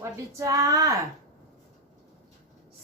สวัสดีจ้า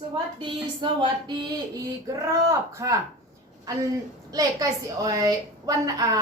สวัสดีสวัสดีอีกรอบค่ะ อันเลขใกล้สิออยวันอ่า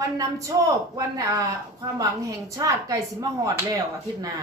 วันนำโชควันอ่าความหวังแห่งชาติใกล้สิมาหอดแล้วอาทิตย์หน้า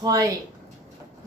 คอย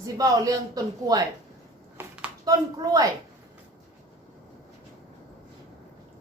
สิเบ้าเรื่องต้นกล้วย ต้นกล้วย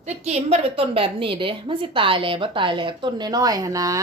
ตะกี้มันเป็นต้นแบบนี้เด้มันสิตายแล้วบ่ตายแล้วต้นน้อยๆหั่นนะ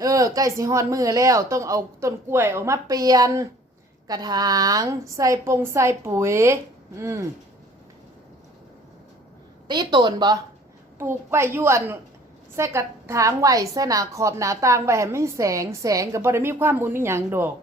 เออใกล้สิฮอดมือแล้ว ต้องเอาต้นกล้วยออกมาเปลี่ยน กระถางใส่ปงใส่ปุ๋ย อืมตีต้นบ่ปลูกไว้อยวนใส่กระถางไว้ใส่หนาขอบหนาต่างไว้ให้ไม่แสงแสงก็บ่ได้มีความบุญอีหยังดอก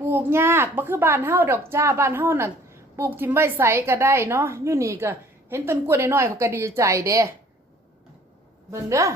ปลูกยากบ่คือบ้านเฮาดอกจ้าบ้านเฮานั่นปลูกทิมไว้ใสก็ได้เนาะอยู่นี่ก็ เห็นต้นกล้วยน้อยๆเขาก็ดีใจเด้เบิ่งเด้อ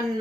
อัน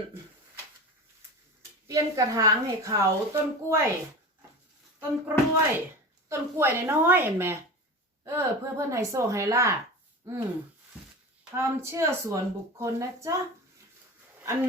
เปลี่ยนกระถางให้เขาต้นกล้วย ต้นกล้วย ต้นกล้วยน้อยๆเห็นไหมเออ เพื่อเพื่อนไฮโซไฮล่าอืมความเชื่อส่วนบุคคลนะจ๊ะอัน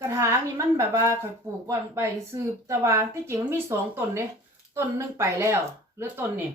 กระถางนี่มันแบบว่าข่อยปลูกวางไปซื้อต่ว่าที่จริงมันมีสองต้นเนี่ยต้นหนึงไปแล้วหลือต้นนี่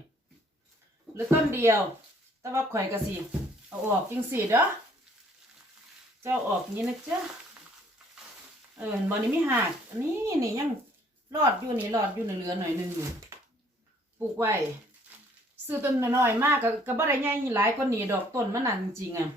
เหลือต้นเดียว แต่ว่าข่อยกระสีเอาออกจริงสิเด้อเจ้าออกงนี้นะจ๊ะ เออบอนนี้ไม่หักอันนี้นี่ยังรอดอยู่นี่รอดอยู่ในเหลือหน่อยหนึ่งอยู่ปลูกไว้ซื้อต้นน้อยมากก็ก็บ่ได้ใหญ่หลายกว่านี้ดอกต้นมันนั่นจริงอะ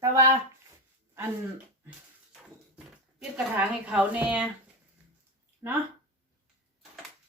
แต่ว่าอันเปียกระถางให้เขาแน่เนาะ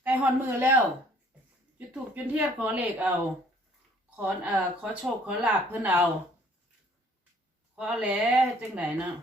ใกล้ฮอนมือแล้ว จุดถูกจุดเทียบขอเลขเอาขอเอ่อขอโชคขอลาบเพื่อนเอาขอแหล้วจังไหนเนาะ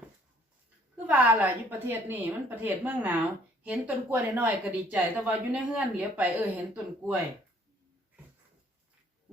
คือว่าล่ะอยู่ประเทศนี่มันประเทศเมืองหนาว เห็นต้นกล้วยน้อยๆก็ดีใจ แต่ว่าอยู่ในเฮือนเหลียวไปเออเห็นต้นกล้วย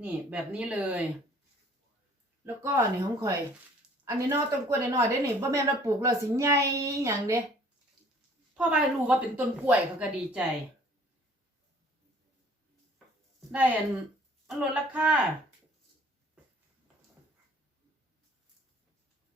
นี่แบบนี้เลย แล้วก็นี่ของข่อย อันนี้นอต้นกล้วยน้อยๆได้นี่บ่แม่นว่าปลูกแล้วสิใหญ่หยังเด้พราะว่ารู้ว่าเป็นต้นกล้วยเขาก็ดีใจ ได้อันมันลดราคา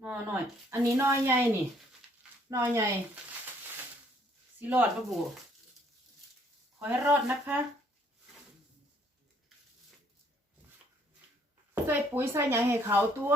นอหน่อย อันนี้นอใหญ่นี่ นอใหญ่สิรอดปะบูขอให้รอดนะคะใส่ปุ๋ยใส่หยังให้เขาตัว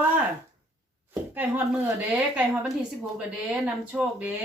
ไก่ฮอดมือเด้ ไก่ฮอดวันที่สิบหกเด้นำโชคเด้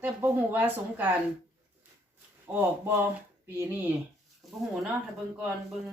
แต่บ่หูว่าสงการออกบ่ปีนี้ก็บ่หูเนาะถ้าเบิ่งก่อนเบิ่ง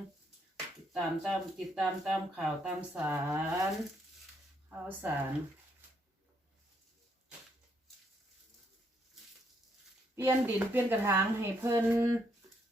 ติดตามตามติดตามตามข่าวตามสารข่าวสาร เปลี่ยนดินเปลี่ยนกระถางให้เพิ่น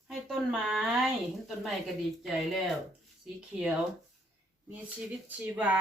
ให้ต้นไม้เห็นต้นไม้ก็ดีใจแล้ว สีเขียว มีชีวิตชีวา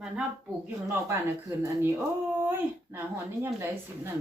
มันถ้าปลูกอยู่ข้างนอกบ้านนะคืนอันนี้ โอ้ยหนาหอนนี่ย่ำใดสินั่น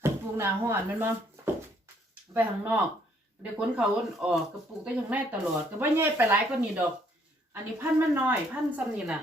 คันปลูกหนาหอนมันบ่ไปข้างนอก เดี๋ยวคนเขาออกก็ปลูกได้ข้างในตลอดก็ว่าใหญ่ไปหลายกว่านี้ดอก อันนี้พันมันน้อย พันซ้ำนี่ล่ะ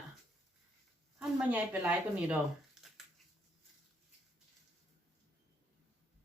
พันมันใหญ่ไปหลายกว่านี้ดอก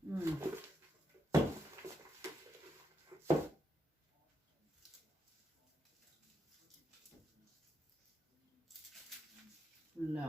อืม แล้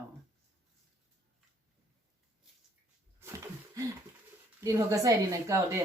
วดินเขาก็ใส่ดินอันเก่าเด้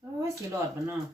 โอ้ยสิรอดมันเนาะ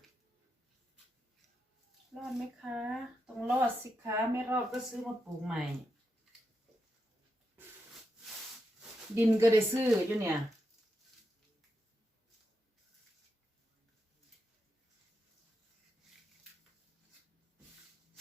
รอดไหมคะ ต้องรอดสิคะ ไม่รอดก็ซื้อมาปลูกใหม่ ดินก็ได้ซื้ออยู่เนี่ย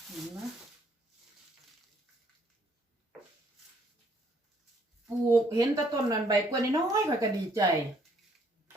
เห็นไหมปลูกเห็นแตะต้นมันใบกล้วยน้อยๆข่อยก็ดีใจ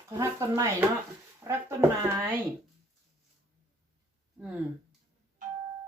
เขารักต้นไม้เนาะรักต้นไม้ อืม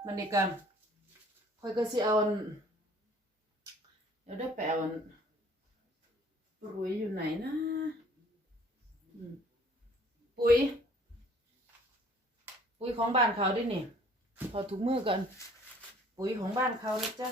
มันนี่กันข่อยก็สิเอาอันเดี๋ยวได้ไปเอา ปุ๋ยอยู่ไหนนะอืมปุ๋ย ปุ๋ยของบ้านเขาด้วยนี่พอถุกมือกัน ปุ๋ยของบ้านเขานะจ๊ะ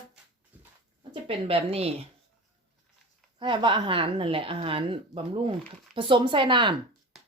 มันจะเป็นแบบนี้แค่ว่าอาหารนั่นแหละ อาหารบำรุงผสมใส่น้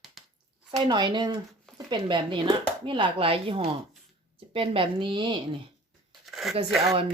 ำใส่หน่อยนึงจะเป็นแบบนี้นะมีหลากหลายยี่ห้อจะเป็นแบบนี้นี่แล้วก็จะเอาอัน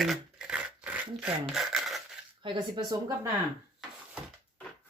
มันแข็งข่อยก็สิผสมกับน้ำ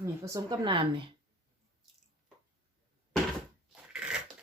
นี่ผสมกับน้ำนี่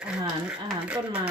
อาหารอาหารต้นไม้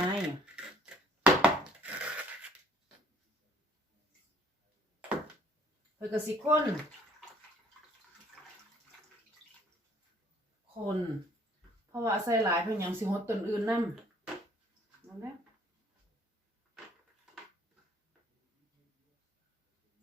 ข่อก็สิคน คน เพราะว่าใส่หลายเพิ่นหยังสิฮดต้นอื่นนำนั่นแหละ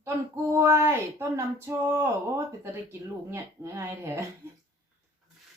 ต้นกล้วย ต้นน้ำโชคโอ้ยเป็นตะได้กินลูกเนี่ยง่ายแท้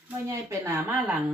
ไม่ใหญ่ไปหนามาหลัง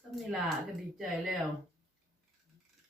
สำนี่ล่ะก็ดีใจแล้ว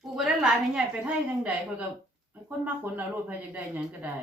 ปลูกไปได้หลายไม่ใหญ่ไปไทยจังใดข่อยก็ให้คนมาคนเอาโลดไปจังใดหยังก็ได้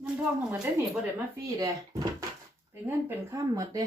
เงินทองทั้งหมดได้หนีบ่ได้มาฟรีเด้เป็นเงินเป็นข้ามหมดเด้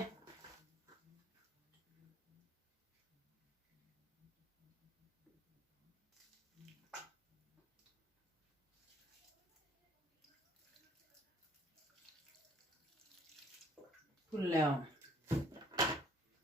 คุณแล้ว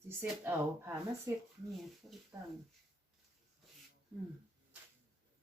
สิเซ็ตเอาผ่ามาเซ็ตนี่พวกตังอืม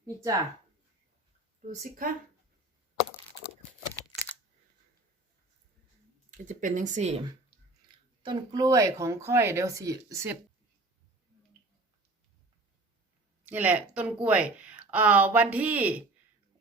นี่จ้ะดูสิคะก็จะเป็นยังสี่ ต้นกล้วยของค่อยเดี๋ยวสิเสร็จ นี่แหละ ต้นกล้วย เอ่อวันที่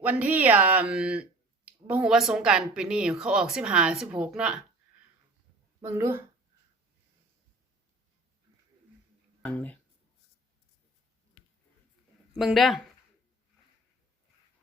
วันที่อ่าบ่ฮู้ว่าสงการปีนี้เขาออกสิบห้าสิบหกเนาะ บิ่งดูฟังเลยเบิ่งเด้อ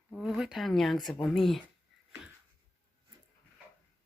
โอ้ยทางยางสิบ่มี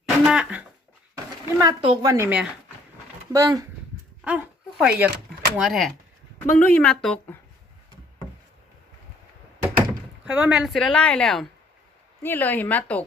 นี่มานี่มาตกวันนี้แม่เบิ่งเอ้าคือข่อยอยากหัวแท้เบิ่งดูหิมะตกข่อยว่าแม่นสิละลายแล้ว นี่เลยหิมะตก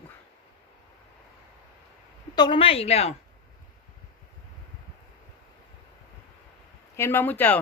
ตกลงมาอีกแล้ว เห็นบ่มูเจ้า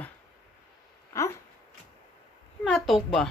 เอ้ามะตกบ่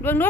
เบิ่งดู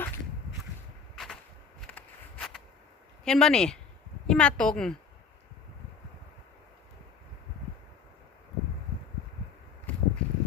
เห็นบ่นี่หิมะตก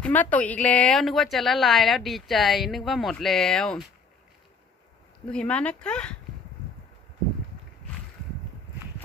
หิมะตกอีกแล้ว นึกว่าจะละลายแล้วดีใจ นึกว่าหมดแล้ว ดูหิมะนะคะ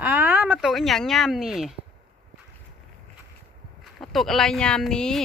อ้ามาตกอีหยังยามนี่ มาตกอะไรยามนี้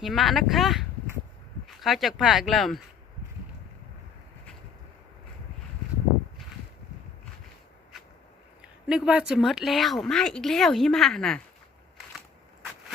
หิมะนะคะเขาจากภาคแล้วนึกว่าจะมดแล้วมาอีกแล้วหิมะน่ะ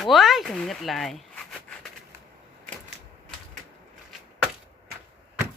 โอ้ยก็เงดลาย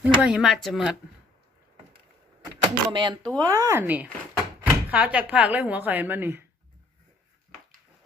นึกว่าหิมะจะมดมันบ่แมนตัวนี่ขาวจากภาคเลยหัวข่อยเห็นมันนี่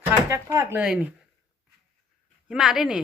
ขาวจากภาคเลยนี่หิมะได้นี่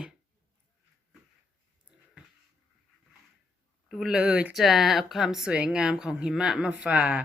ดูเลยจะเอาความสวยงามของหิมะมาฝาก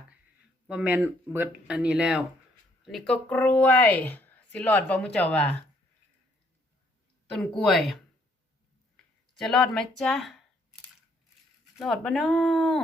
ว่าแมนเบิดอันนี้แล้ว อันนี้ก็กล้วย สิรอดบ่มุเจ้าว่าต้นกล้วย จะรอดไหมจ๊ะรอดปะเนาะ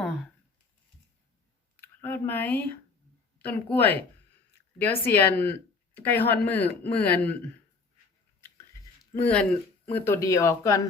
รอดไหมต้นกล้วย เดี๋ยวเสียน ไก่ฮอนมือเหมือนเหมือนมือตัวดีออกก่อน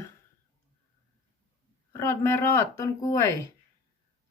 รอดไม่รอดต้นกล้วย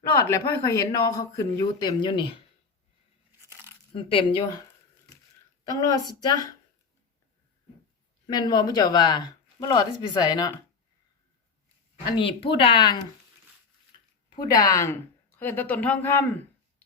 รอดแหละพ่อเคยเห็นน้องเขาขึ้นอยู่เต็มอยู่นี่เต็มอยู่ ต้องรอดสิจ๊ะแม่นบ่ผู้เจ้าว่าบ่รอดที่สิใส่เนาะอันนี้ผู้ด่าง ผู้ด่างเขาเรียกว่าต้นทองค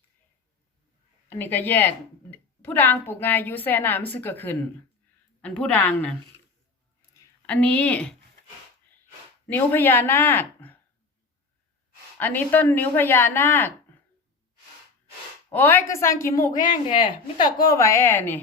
ำอันนี้ก็แยก ผู้ด่างปลูกง่ายยูแซน้ำมันสึกก็ขึ้น อันผู้ด่างน่ะ อันนี้ นิ้วพญานาค อันนี้ต้นนิ้วพญานาค โอ้ยก็สร้างขี้มูกแห้งแท้มิตาโก้ไว้แอนี่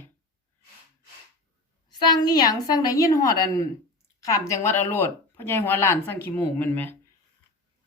สร้างอีหยังสร้างได้ยินฮอดอันขามจังหวัดอโลดพ่อใหญ่หัวหลานสร้างขี้มูกมันไหม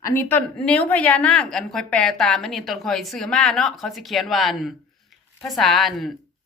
อันนี้ต้นนิ้วพญานาคอันคอยแปลตามอันนี้ต้นคอยซื้อมาเนาะเขาสิเขียนว่าอันภาษาอัน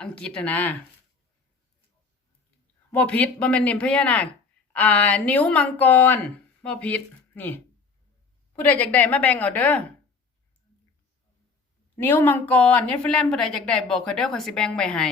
อังกฤษอะนะบ่ผิดบ่แม่นนิ้วพญานาคอ่า นิ้วมังกรบ่ผิดนี่ ผู้ใดอยากได้มาแบ่งเอาเด้อนิ้วมังกรเนี่ยฟินแลนด์ผู้ใดอยากได้บอกเขาเด้อเขาสิแบ่งไว้ให้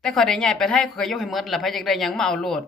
แต่ข่อยได้ใหญ่ไปไทยข่อยยกให้หมดละไผอยากได้หยังมาเอาโลด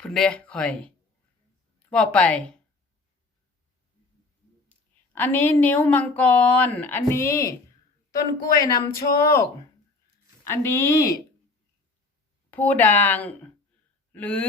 พุ่นเด้ข่อยว้าไป อันนี้นิ้วมังกร อันนี้ต้นกล้วยนำโชค อันนี้ ผู้ด่าง หรือ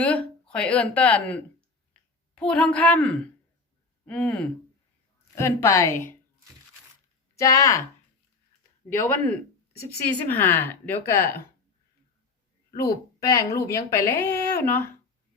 ข่อยเอิ้นเติ้นผู้ทองคำอืม เอิ้นไป จ้า เดี๋ยววันสิบสี่สิบห้าเดี๋ยวก็รูปแป้งรูปยังไปแล้วเนาะ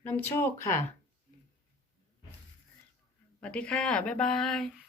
นำโชคค่ะสวัสดีค่ะ บ๊ายบาย